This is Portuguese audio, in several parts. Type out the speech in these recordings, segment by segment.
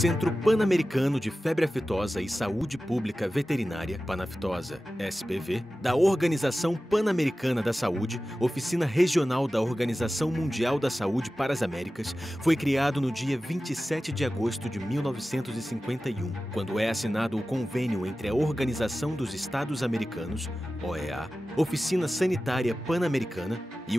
Centro Pan-Americano de Febre Aftosa e Saúde Pública Veterinária, Panaftosa, SPV, da Organização Pan-Americana da Saúde, oficina regional da Organização Mundial da Saúde para as Américas, foi criado no dia 27 de agosto de 1951, quando é assinado o convênio entre a Organização dos Estados Americanos, OEA, Oficina Sanitária Pan-Americana e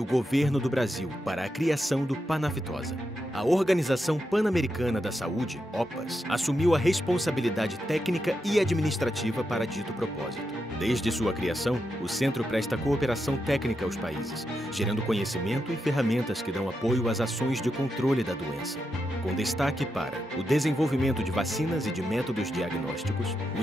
o Governo do Brasil para a criação do Panaftosa. A Organização Pan-Americana da Saúde, OPAS, assumiu a responsabilidade técnica e administrativa para dito propósito. Desde sua criação, o centro presta cooperação técnica aos países, gerando conhecimento e ferramentas que dão apoio às ações de controle da doença com destaque para o desenvolvimento de vacinas e de métodos diagnósticos, o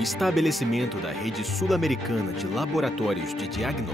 estabelecimento da rede sul-americana de laboratórios de diagnóstico,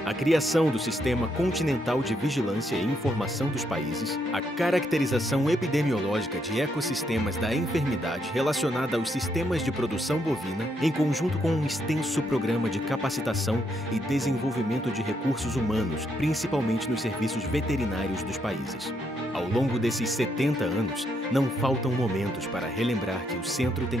a criação do Sistema Continental de Vigilância e Informação dos Países, a caracterização epidemiológica de ecossistemas da enfermidade relacionada aos sistemas de produção bovina, em conjunto com um extenso programa de capacitação e desenvolvimento de recursos humanos, principalmente nos serviços veterinários dos países. Ao longo desses 70 anos, não faltam momentos para relembrar que o centro tem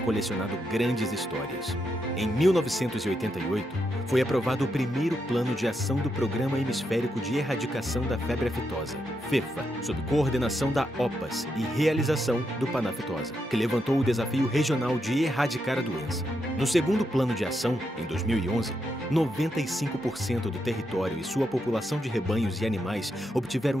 colecionado grandes histórias. Em 1988, foi aprovado o primeiro plano de ação do Programa Hemisférico de Erradicação da Febre Aftosa, FEFA, sob coordenação da OPAS e realização do Panaftosa, que levantou o desafio regional de erradicar a doença. No segundo plano de ação, em 2011, 95% do território e sua população de rebanhos e animais obtiveram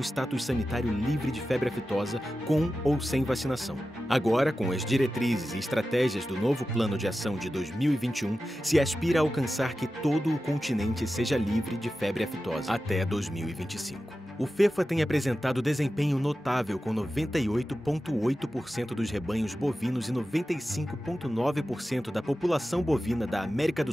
status sanitário livre de febre aftosa com ou sem vacinação. Agora, com as diretrizes e estratégias do novo Plano de Ação de 2021, se aspira a alcançar que todo o continente seja livre de febre aftosa até 2025. O FEFA tem apresentado desempenho notável com 98,8% dos rebanhos bovinos e 95,9% da população bovina da América do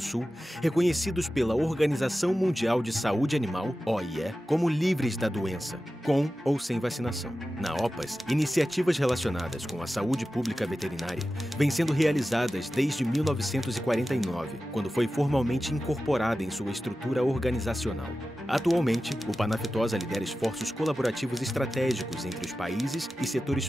Sul reconhecidos pela Organização Mundial de Saúde Animal, OIE, como livres da doença, com ou sem vacinação. Na OPAS, iniciativas relacionadas com a saúde pública veterinária vêm sendo realizadas desde 1949, quando foi formalmente incorporada em sua estrutura organizacional. Atualmente, o Panaftosa lidera colaborativos estratégicos entre os países e setores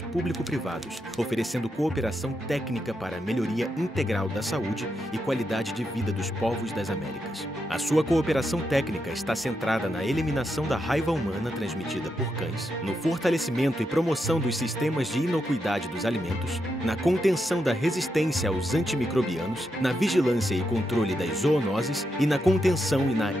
público-privados, oferecendo cooperação técnica para a melhoria integral da saúde e qualidade de vida dos povos das Américas. A sua cooperação técnica está centrada na eliminação da raiva humana transmitida por cães, no fortalecimento e promoção dos sistemas de inocuidade dos alimentos, na contenção da resistência aos antimicrobianos, na vigilância e controle das zoonoses e na contenção e na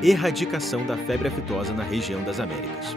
erradicação da febre aftosa na região das Américas.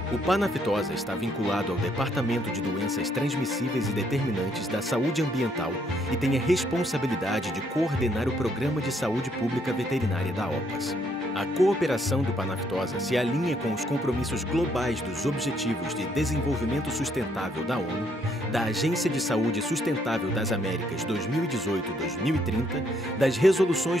O Panaftosa está vinculado ao Departamento de Doenças Transmissíveis e Determinantes da Saúde Ambiental e tem a responsabilidade de coordenar o Programa de Saúde Pública Veterinária da OPAS. A cooperação do Panaftosa se alinha com os compromissos globais dos Objetivos de Desenvolvimento Sustentável da ONU, da Agência de Saúde Sustentável das Américas 2018-2030, das resoluções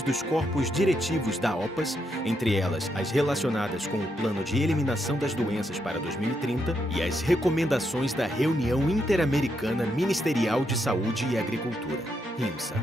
dos corpos diretivos da OPAS, entre elas as relacionadas com o Plano de Eliminação das Doenças para 2030 e as recomendações da Reunião Interamericana Ministerial de Saúde e Agricultura, RIMSA.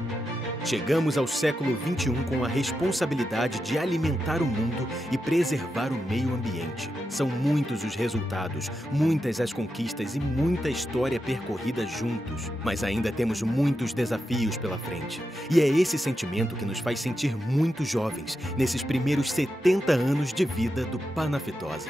Chegamos ao século XXI com a responsabilidade de alimentar o mundo e preservar o meio ambiente. São muitos os resultados, muitas as conquistas e muita história percorrida juntos. Mas ainda temos muitos desafios pela frente. E é esse sentimento que nos faz sentir muito jovens nesses primeiros 70 anos de vida do Panafitosa.